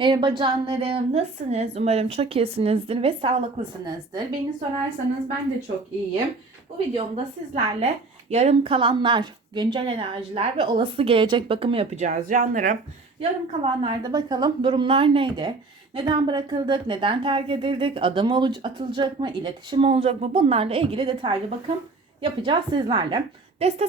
Merhaba canlarım, nasılsınız? Umarım çok iyisinizdir ve sağlıklısınızdır. Beni sorarsanız ben de çok iyiyim. Bu videomda sizlerle yarım kalanlar, güncel enerjiler ve olası gelecek bakımı yapacağız canlarım. Yarım kalanlarda bakalım durumlar neydi? Neden bırakıldık? Neden terk edildik? Adım atılacak mı? İletişim olacak mı? Bunlarla ilgili detaylı bakım yapacağız sizlerle. Deste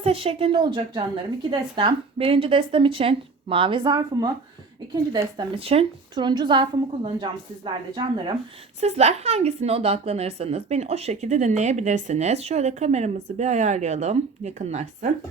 seç şeklinde olacak canlarım. İki destem. Birinci destem için mavi zarfımı, ikinci destem için turuncu zarfımı kullanacağım sizlerle canlarım. Sizler hangisine odaklanırsanız beni o şekilde deneyebilirsiniz. Şöyle kameramızı bir ayarlayalım. Yakınlaşsın.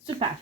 Süper.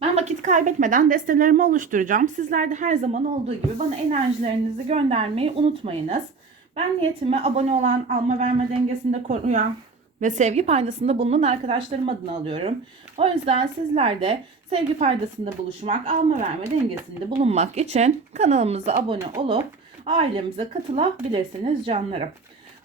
Ben vakit kaybetmeden destelerimi oluşturacağım. Sizler de her zaman olduğu gibi bana enerjilerinizi göndermeyi unutmayınız. Ben niyetimi abone olan, alma verme dengesinde koruyan ve sevgi paydasında bulunan arkadaşlarım adına alıyorum. O yüzden sizler de sevgi paydasında buluşmak, alma verme dengesinde bulunmak için kanalımıza abone olup ailemize katılabilirsiniz canlarım.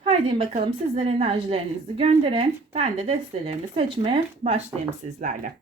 Haydi bakalım sizler enerjilerinizi gönderin. Ben de destelerimi seçmeye başlayayım sizlerle.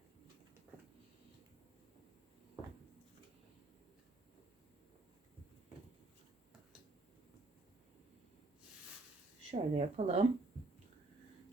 Şöyle yapalım.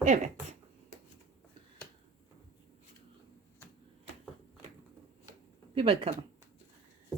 Evet. Bir bakalım.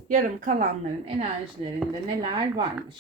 Yarım kalanların enerjilerinde neler varmış?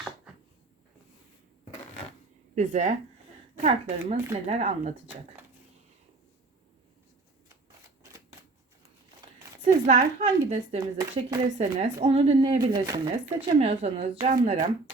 Bize kartlarımız neler anlatacak? Sizler hangi destemize çekilirseniz onu dinleyebilirsiniz. Seçemiyorsanız canlarım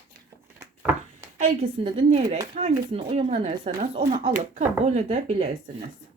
her ikisini de dinleyerek hangisine uyumlanırsanız onu alıp kabul edebilirsiniz.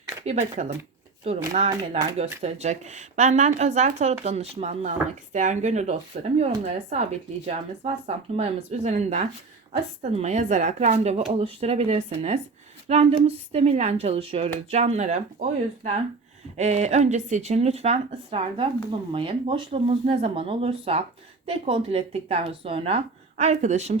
Bakalım durumlar neler gösterecek. Benden özel tarot danışmanlığı almak isteyen gönül dostlarım yorumlara sabitleyeceğimiz WhatsApp numaramız üzerinden asistanıma yazarak randevu oluşturabilirsiniz. Randevu sistemiyle çalışıyoruz canlarım. O yüzden e, öncesi için lütfen ısrarda bulunmayın. Boşluğumuz ne zaman olursa dekontil ettikten sonra arkadaşım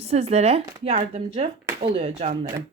sizlere yardımcı oluyor canlarım.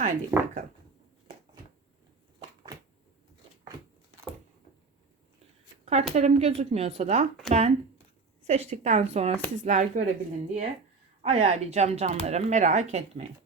Haydi bakalım. Kartlarım gözükmüyorsa da ben seçtikten sonra sizler görebilin diye ayarlayacağım canlarım. Merak etmeyin.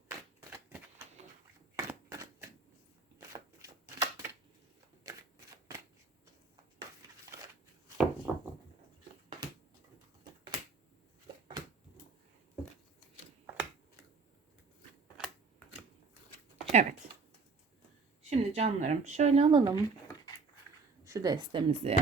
Evet. Şimdi canlarım şöyle alalım. Şu destemizi.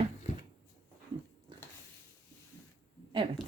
Evet.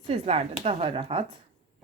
Sizler de daha rahat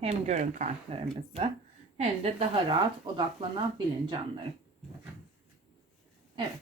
hem görün kartlarımızı hem de daha rahat odaklanabilin canlarım. Evet.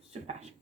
Süper.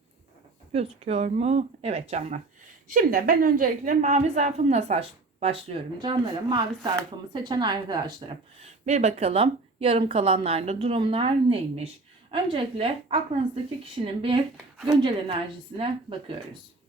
Gözüküyor mu? Evet canlar. Şimdi ben öncelikle mavi zarfımla saç başlıyorum canlarım. Mavi zarfımı seçen arkadaşlarım. Bir bakalım yarım kalanlarda durumlar neymiş? Öncelikle aklınızdaki kişinin bir güncel enerjisine bakıyoruz.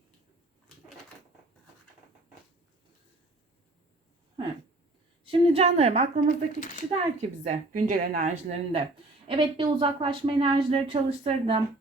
Şimdi canlarım aklımızdaki kişi der ki bize güncel enerjilerinde. Evet bir uzaklaşma enerjileri çalıştırdım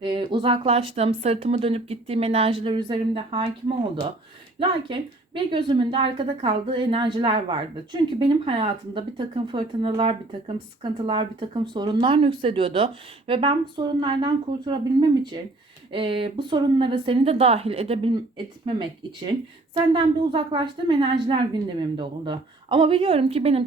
e, uzaklaştım, sırtımı dönüp gittiğim enerjiler üzerimde hakim oldu. Lakin bir gözümün de arkada kaldığı enerjiler vardı. Çünkü benim hayatımda bir takım fırtınalar, bir takım sıkıntılar, bir takım sorunlar yükseliyordu. Ve ben bu sorunlardan kurtulabilmem için, e, bu sorunlara seni de dahil edebil etmemek için senden bir uzaklaştığım enerjiler gündemimde oldu. Ama biliyorum ki benim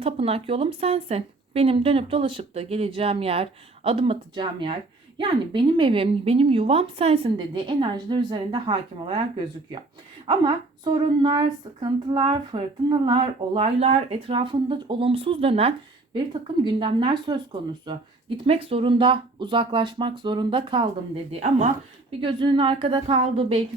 tapınak yolum sensin. Benim dönüp dolaşıp da geleceğim yer, adım atacağım yer. Yani benim evim, benim yuvam sensin dediği enerjiler üzerinde hakim olarak gözüküyor. Ama sorunlar, sıkıntılar, fırtınalar, olaylar, etrafında olumsuz dönen bir takım gündemler söz konusu. Gitmek zorunda, uzaklaşmak zorunda kaldım dedi. Ama bir gözünün arkada kaldı, belki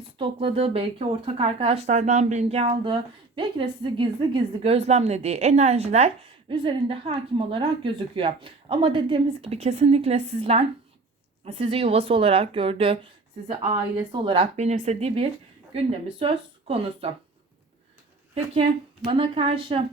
stokladı, belki ortak arkadaşlardan bilgi aldı. Belki de sizi gizli gizli gözlemlediği enerjiler üzerinde hakim olarak gözüküyor. Ama dediğimiz gibi kesinlikle sizler sizi yuvası olarak gördü, sizi ailesi olarak benimsediği bir gündemi söz konusu. Peki bana karşı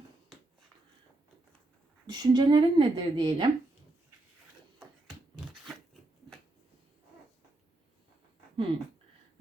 düşüncelerin nedir diyelim? Hmm.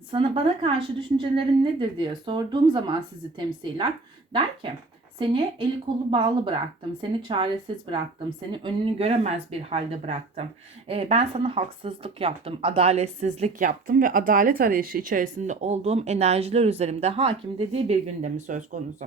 Sana bana karşı düşüncelerin nedir diye sorduğum zaman sizi temsilen der ki seni eli kolu bağlı bıraktım, seni çaresiz bıraktım, seni önünü göremez bir halde bıraktım. Ee, ben sana haksızlık yaptım, adaletsizlik yaptım ve adalet arayışı içerisinde olduğum enerjiler üzerimde hakim dediği bir gündemi söz konusu.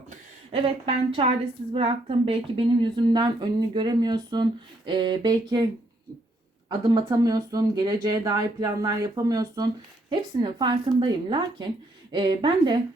Evet ben çaresiz bıraktım, belki benim yüzümden önünü göremiyorsun, Ee, belki adım atamıyorsun, geleceğe dair planlar yapamıyorsun. Hepsinin farkındayım. Lakin e, ben de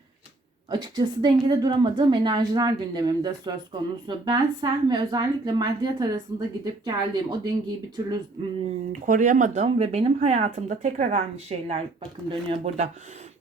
açıkçası dengede duramadığım enerjiler gündemimde söz konusu. Ben sen ve özellikle maddiyat arasında gidip geldiğim o dengeyi bir türlü hmm, koruyamadım ve benim hayatımda tekrar aynı şeyler bakın dönüyor burada.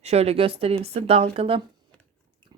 Şöyle göstereyim size dalgalı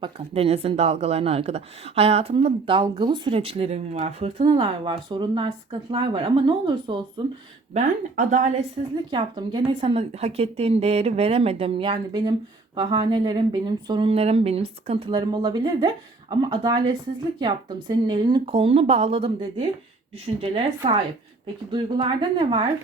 Bakın denizin dalgalarını arkada. Hayatımda dalgalı süreçlerim var, fırtınalar var, sorunlar, sıkıntılar var. Ama ne olursa olsun ben adaletsizlik yaptım. Gene sana hak ettiğin değeri veremedim. Yani benim bahanelerim, benim sorunlarım, benim sıkıntılarım olabilirdi. Ama adaletsizlik yaptım. Senin elini kolunu bağladım dediği düşüncelere sahip. Peki duygularda ne var?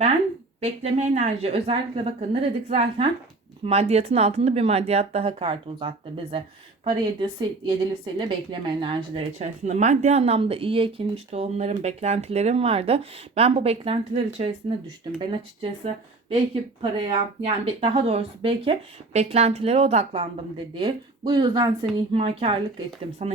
Ben bekleme enerji özellikle bakın ne dedik zaten maddiyatın altında bir maddiyat daha kartı uzattı bize. Para yedisi, yedilisiyle bekleme enerjileri içerisinde. Maddi anlamda iyi ekilmiş tohumların beklentilerim vardı. Ben bu beklentiler içerisinde düştüm. Ben açıkçası belki paraya yani daha doğrusu belki beklentilere odaklandım dediği. Bu yüzden seni ihmalkarlık ettim. Sana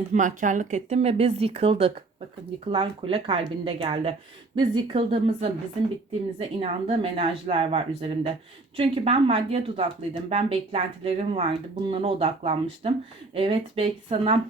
ihmalkarlık ettim ve biz yıkıldık. Bakın yıkılan kule kalbinde geldi. Biz yıkıldığımızı, bizim bittiğimize inandığım enerjiler var üzerimde. Çünkü ben maddiyat odaklıydım. Ben beklentilerim vardı. Bunlara odaklanmıştım. Evet belki sana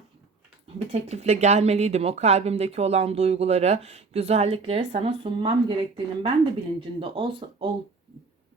bir teklifle gelmeliydim. O kalbimdeki olan duyguları, güzellikleri sana sunmam gerektiğinin ben de bilincinde ol, ol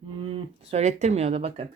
hmm, söylettirmiyordu bakın.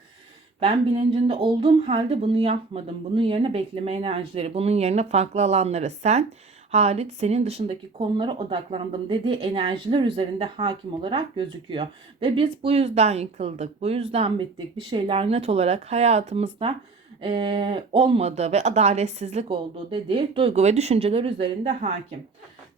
Ben bilincinde olduğum halde bunu yapmadım. Bunun yerine bekleme enerjileri, bunun yerine farklı alanları sen Halit senin dışındaki konulara odaklandım dediği enerjiler üzerinde hakim olarak gözüküyor. Ve biz bu yüzden yıkıldık, bu yüzden bittik. Bir şeyler net olarak hayatımızda e, olmadı ve adaletsizlik olduğu dediği duygu ve düşünceler üzerinde hakim.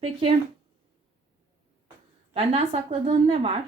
Peki benden sakladığın ne var?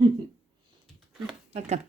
Bakın.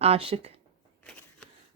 Aşık.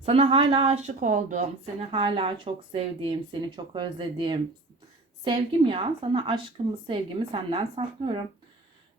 Sana hala aşık olduğum, seni hala çok sevdiğim, seni çok özlediğim. Sevgim ya. Sana aşkımı, sevgimi senden saklıyorum.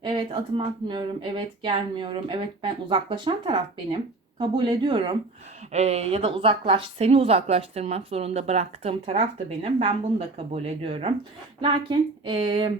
Evet adım atmıyorum. Evet gelmiyorum. Evet ben uzaklaşan taraf benim. Kabul ediyorum. Ee, ya da uzaklaş, seni uzaklaştırmak zorunda bıraktığım taraf da benim. Ben bunu da kabul ediyorum. Lakin e,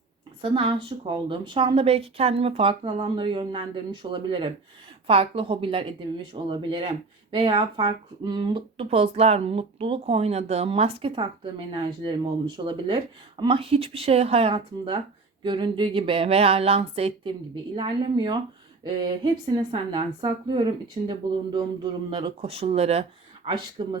sana aşık oldum. Şu anda belki kendimi farklı alanlara yönlendirmiş olabilirim. Farklı hobiler edinmiş olabilirim. Veya farklı mutlu pozlar, mutluluk oynadığım, maske taktığım enerjilerim olmuş olabilir. Ama hiçbir şey hayatımda göründüğü gibi veya lanse ettiğim gibi ilerlemiyor. E, hepsini senden saklıyorum. İçinde bulunduğum durumları, koşulları, aşkımı,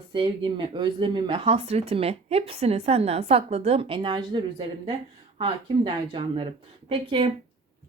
sevgimi, özlemimi, hasretimi hepsini senden sakladığım enerjiler üzerinde hakim der canlarım. Peki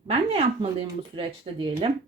ben ne yapmalıyım bu süreçte diyelim?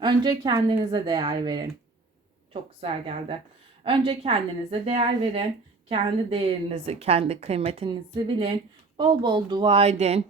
Önce kendinize değer verin. Çok güzel geldi. Önce kendinize değer verin. Kendi değerinizi, kendi kıymetinizi bilin. Bol bol dua edin.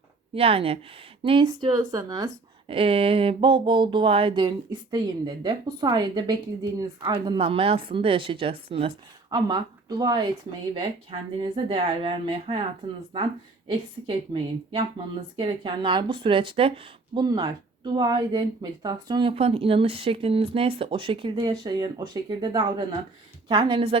Yani ne istiyorsanız e, bol bol dua edin, isteyin dedi. Bu sayede beklediğiniz aydınlanmayı aslında yaşayacaksınız. Ama dua etmeyi ve kendinize değer vermeyi hayatınızdan eksik etmeyin. Yapmanız gerekenler bu süreçte bunlar. Dua edin, meditasyon yapın, inanış şekliniz neyse o şekilde yaşayın, o şekilde davranın. Kendinize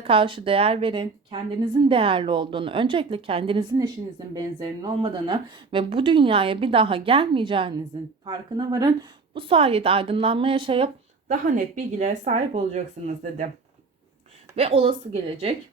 karşı değer verin. Kendinizin değerli olduğunu, öncelikle kendinizin eşinizin benzerinin olmadığını ve bu dünyaya bir daha gelmeyeceğinizin farkına varın. Bu sayede aydınlanma yaşayıp daha net bilgilere sahip olacaksınız dedi. Ve olası gelecek.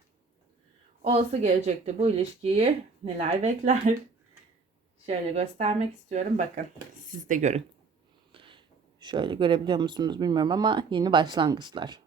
Olası gelecekte bu ilişkiyi neler bekler? Şöyle göstermek istiyorum. Bakın siz de görün. Şöyle görebiliyor musunuz bilmiyorum ama yeni başlangıçlar.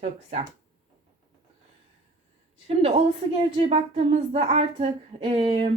Çok güzel. Şimdi olası geleceğe baktığımızda artık e,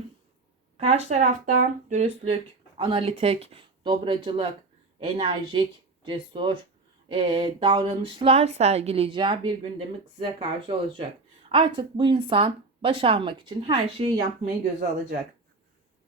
karşı taraftan dürüstlük, analitik, dobracılık, enerjik, cesur e, davranışlar sergileyeceği bir gündemi size karşı olacak. Artık bu insan başarmak için her şeyi yapmayı göze alacak.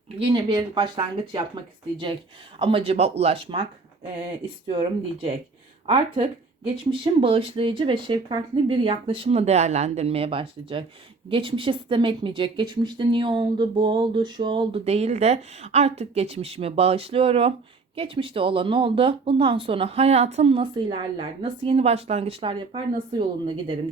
Yeni bir başlangıç yapmak isteyecek. Amacıma ulaşmak e, istiyorum diyecek. Artık geçmişin bağışlayıcı ve şefkatli bir yaklaşımla değerlendirmeye başlayacak. Geçmişe sitem etmeyecek. Geçmişte niye oldu, bu oldu, şu oldu değil de artık geçmişimi bağışlıyorum. Geçmişte olan oldu. Bundan sonra hayatım nasıl ilerler, nasıl yeni başlangıçlar yapar, nasıl yolunda giderim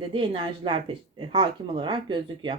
dediği enerjiler peş- e, hakim olarak gözüküyor.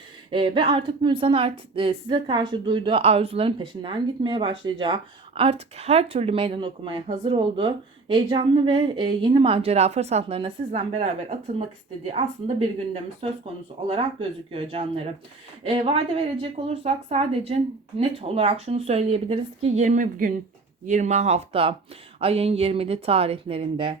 E, ve artık bu insan artık e, size karşı duyduğu arzuların peşinden gitmeye başlayacağı, artık her türlü meydan okumaya hazır olduğu, heyecanlı ve e, yeni macera fırsatlarına sizden beraber atılmak istediği aslında bir gündemi söz konusu olarak gözüküyor canlarım. E, vade verecek olursak sadece net olarak şunu söyleyebiliriz ki 20 gün 20 hafta ayın 20'li tarihlerinde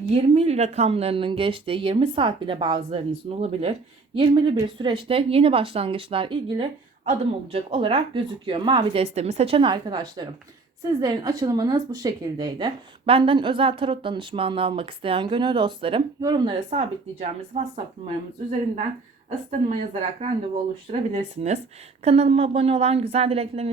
20 rakamlarının geçtiği 20 saat bile bazılarınızın olabilir. 20'li bir süreçte yeni başlangıçlar ilgili adım olacak olarak gözüküyor. Mavi destemi seçen arkadaşlarım. Sizlerin açılımınız bu şekildeydi. Benden özel tarot danışmanlığı almak isteyen gönül dostlarım yorumlara sabitleyeceğimiz WhatsApp numaramız üzerinden asistanıma yazarak randevu oluşturabilirsiniz. Kanalıma abone olan güzel dileklerini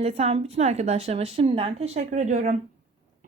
ileten bütün arkadaşlarıma şimdiden teşekkür ediyorum.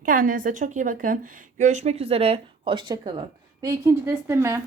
Kendinize çok iyi bakın. Görüşmek üzere. Hoşçakalın. Ve ikinci desteme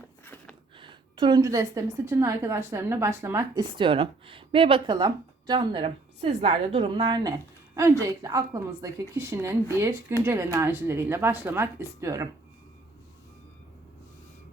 turuncu destemi seçen arkadaşlarımla başlamak istiyorum. Bir bakalım canlarım sizlerle durumlar ne? Öncelikle aklımızdaki kişinin bir güncel enerjileriyle başlamak istiyorum.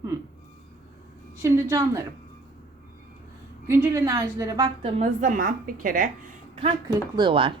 Hmm. Şimdi canlarım güncel enerjilere baktığımız zaman bir kere kalp kırıklığı var.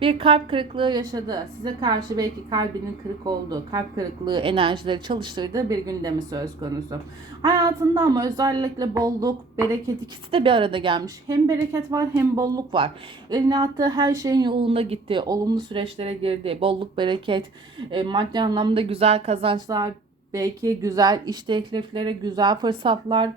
Bir kalp kırıklığı yaşadı. Size karşı belki kalbinin kırık olduğu, kalp kırıklığı enerjileri çalıştırdığı bir gündemi söz konusu. Hayatında ama özellikle bolluk, bereket ikisi de bir arada gelmiş. Hem bereket var hem bolluk var. Eline attığı her şeyin yolunda gitti. Olumlu süreçlere girdi. Bolluk, bereket, e, maddi anlamda güzel kazançlar, belki güzel iş teklifleri, güzel fırsatlar.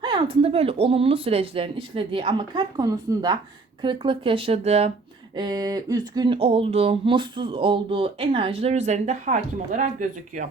Hayatında böyle olumlu süreçlerin işlediği ama kalp konusunda kırıklık yaşadığı, e, üzgün olduğu, mutsuz olduğu enerjiler üzerinde hakim olarak gözüküyor.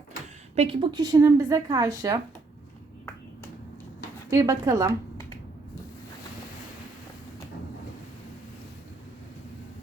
Peki bu kişinin bize karşı bir bakalım.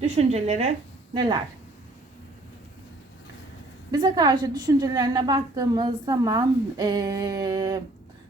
Düşünceleri neler? Bize karşı düşüncelerine baktığımız zaman eee,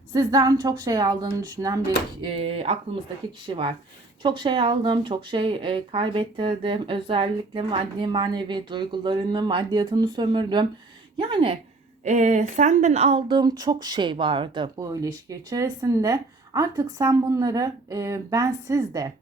sizden çok şey aldığını düşünen bir eee, aklımızdaki kişi var. Çok şey aldım, çok şey eee, kaybettirdim. Özellikle maddi manevi duygularını, maddiyatını sömürdüm. Yani eee, senden aldığım çok şey vardı bu ilişki içerisinde. Artık sen bunları eee bensiz de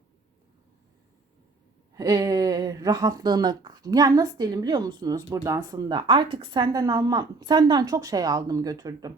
e, rahatlığına yani nasıl diyelim biliyor musunuz buradan aslında artık senden almam senden çok şey aldım götürdüm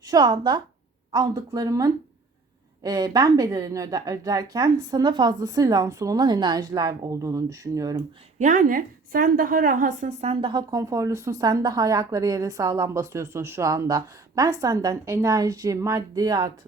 şu anda aldıklarımın e, ben bedelini öde, öderken sana fazlasıyla sunulan enerjiler olduğunu düşünüyorum. Yani sen daha rahatsın, sen daha konforlusun, sen daha ayakları yere sağlam basıyorsun şu anda. Ben senden enerji, maddiyat,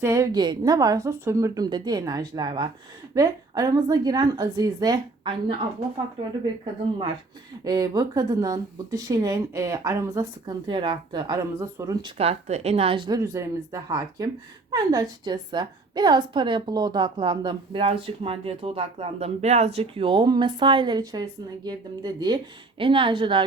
sevgi ne varsa sömürdüm dediği enerjiler var. Ve aramıza giren Azize, anne abla faktörlü bir kadın var. E, bu kadının, bu dişinin e, aramıza sıkıntı yarattığı, aramıza sorun çıkarttığı enerjiler üzerimizde hakim. Ben de açıkçası biraz para yapıla odaklandım, birazcık maddiyata odaklandım, birazcık yoğun mesailer içerisine girdim dediği enerjiler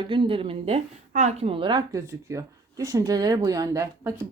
gündeminde hakim olarak gözüküyor. Düşünceleri bu yönde. Peki,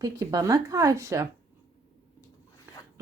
peki bana karşı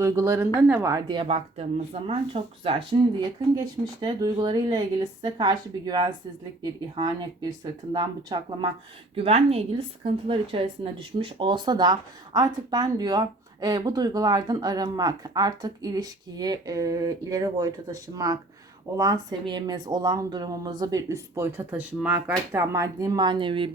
Duygularında ne var diye baktığımız zaman çok güzel. Şimdi yakın geçmişte duygularıyla ilgili size karşı bir güvensizlik, bir ihanet, bir sırtından bıçaklama, güvenle ilgili sıkıntılar içerisine düşmüş olsa da artık ben diyor e, bu duygulardan arınmak, artık ilişkiyi e, ileri boyuta taşımak, olan seviyemiz, olan durumumuzu bir üst boyuta taşımak, hatta maddi manevi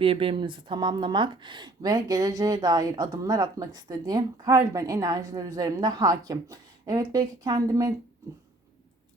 birbirimizi tamamlamak ve geleceğe dair adımlar atmak istediğim kalben enerjiler üzerimde hakim. Evet belki kendimi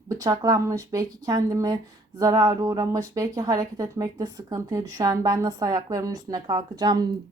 bıçaklanmış, belki kendimi zarara uğramış, belki hareket etmekte sıkıntıya düşen, ben nasıl ayaklarımın üstüne kalkacağım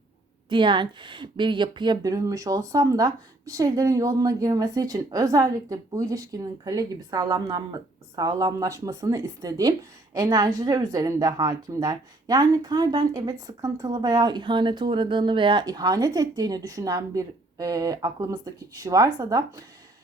diyen bir yapıya bürünmüş olsam da bir şeylerin yoluna girmesi için özellikle bu ilişkinin kale gibi sağlamlanma, sağlamlaşmasını istediğim enerjiler üzerinde hakimler. Yani kalben evet sıkıntılı veya ihanete uğradığını veya ihanet ettiğini düşünen bir e, aklımızdaki kişi varsa da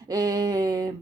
e,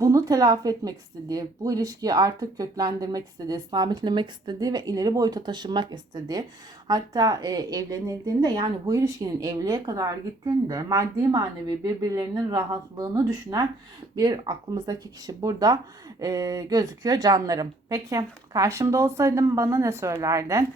bunu telafi etmek istediği, bu ilişkiyi artık köklendirmek istediği, sabitlemek istediği ve ileri boyuta taşımak istediği, hatta e, evlenildiğinde yani bu ilişkinin evliliğe kadar gittiğinde maddi manevi birbirlerinin rahatlığını düşünen bir aklımızdaki kişi burada e, gözüküyor canlarım. Peki karşımda olsaydım bana ne söylerdin?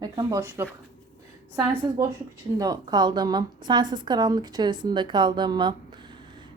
Bakın boşluk. Sensiz boşluk içinde kaldığımı, sensiz karanlık içerisinde kaldığımı,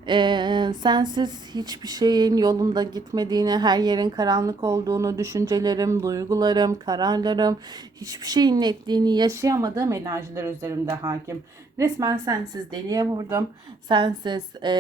e, sensiz hiçbir şeyin yolunda gitmediğini, her yerin karanlık olduğunu, düşüncelerim, duygularım, kararlarım, hiçbir şeyin netliğini yaşayamadığım enerjiler üzerimde hakim. Resmen sensiz deliye vurdum. Sensiz e,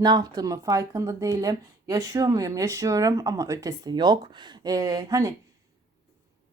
ne yaptığımı farkında değilim. Yaşıyor muyum? Yaşıyorum ama ötesi yok. E, hani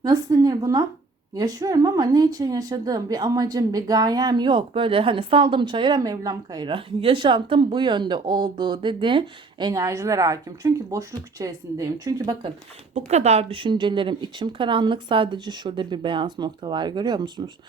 nasıl denir buna? Yaşıyorum ama ne için yaşadığım bir amacım bir gayem yok. Böyle hani saldım çayıra mevlam kayıra. Yaşantım bu yönde olduğu dedi enerjiler hakim. Çünkü boşluk içerisindeyim. Çünkü bakın bu kadar düşüncelerim içim karanlık. Sadece şurada bir beyaz nokta var görüyor musunuz?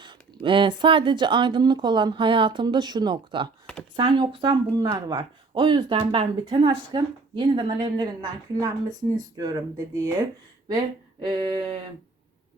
Ee, sadece aydınlık olan hayatımda şu nokta. Sen yoksan bunlar var. O yüzden ben biten aşkın yeniden alevlerinden küllenmesini istiyorum dediği ve eee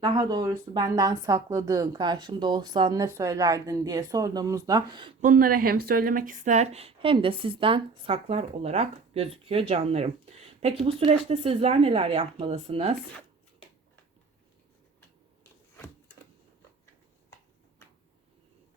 daha doğrusu benden sakladığın, karşımda olsan ne söylerdin diye sorduğumuzda bunları hem söylemek ister hem de sizden saklar olarak gözüküyor canlarım. Peki bu süreçte sizler neler yapmalısınız?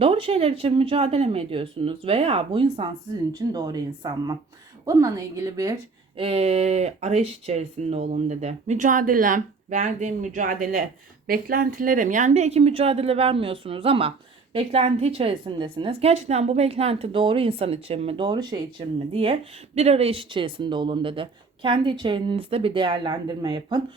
Doğru şeyler için mücadele mi ediyorsunuz veya bu insan sizin için doğru insan mı? Bununla ilgili bir e, arayış içerisinde olun dedi. Mücadelem, verdiğim mücadele, beklentilerim. Yani belki mücadele vermiyorsunuz ama beklenti içerisindesiniz. Gerçekten bu beklenti doğru insan için mi, doğru şey için mi diye bir arayış içerisinde olun dedi. Kendi içerinizde bir değerlendirme yapın.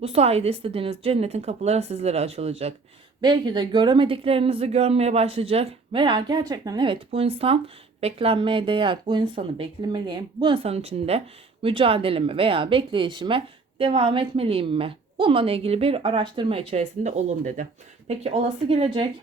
Bu sayede istediğiniz cennetin kapıları sizlere açılacak. Belki de göremediklerinizi görmeye başlayacak veya gerçekten evet bu insan beklenmeye değer. Bu insanı beklemeliyim. Bu insan için de mücadeleme veya bekleyişime devam etmeliyim mi? Bununla ilgili bir araştırma içerisinde olun dedi. Peki olası gelecek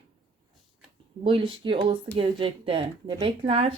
bu ilişkiyi olası gelecekte ne bekler?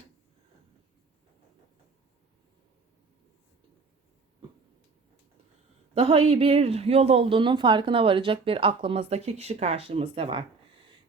Daha iyi bir yol olduğunun farkına varacak bir aklımızdaki kişi karşımızda var.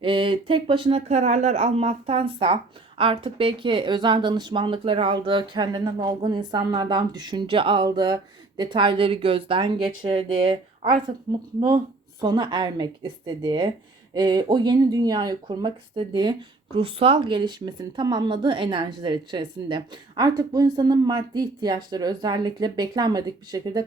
Ee, tek başına kararlar almaktansa artık belki özel danışmanlıklar aldı, kendinden olgun insanlardan düşünce aldı, detayları gözden geçirdi, artık mutlu sona ermek istediği, e, o yeni dünyayı kurmak istediği ruhsal gelişmesini tamamladığı enerjiler içerisinde. Artık bu insanın maddi ihtiyaçları özellikle beklenmedik bir şekilde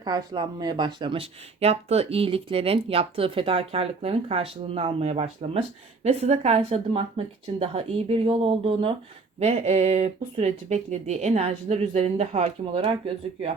karşılanmaya başlamış. Yaptığı iyiliklerin, yaptığı fedakarlıkların karşılığını almaya başlamış. Ve size karşı adım atmak için daha iyi bir yol olduğunu ve e, bu süreci beklediği enerjiler üzerinde hakim olarak gözüküyor.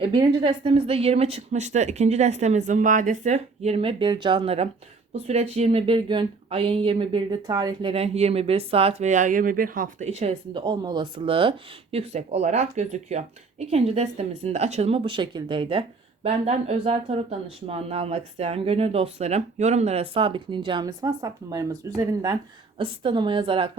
E, birinci destemizde 20 çıkmıştı. İkinci destemizin vadesi 21 canlarım. Bu süreç 21 gün, ayın 21'li tarihlerin 21 saat veya 21 hafta içerisinde olma olasılığı yüksek olarak gözüküyor. İkinci destemizin de açılımı bu şekildeydi. Benden özel tarot danışmanlığı almak isteyen gönül dostlarım yorumlara sabitleyeceğimiz WhatsApp numaramız üzerinden asistanıma yazarak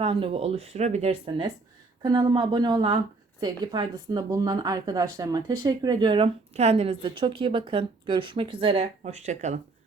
randevu oluşturabilirsiniz. Kanalıma abone olan, sevgi paydasında bulunan arkadaşlarıma teşekkür ediyorum. Kendinize çok iyi bakın. Görüşmek üzere. Hoşçakalın.